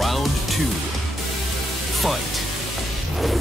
Round two. Fight.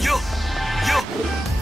Yo! Yo!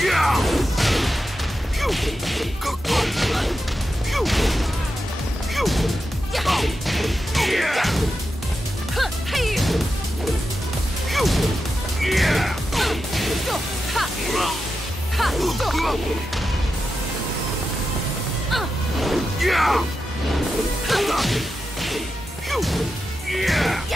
Yeah!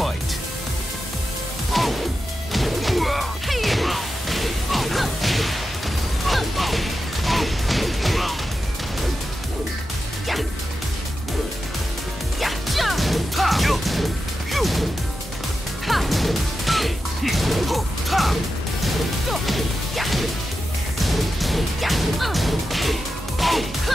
Fight.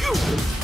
You!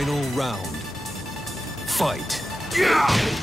Final round. Fight. Die!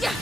Yeah!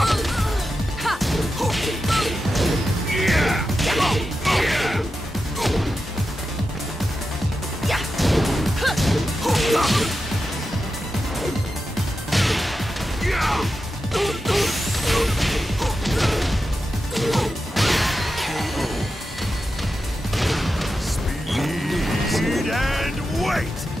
and wait!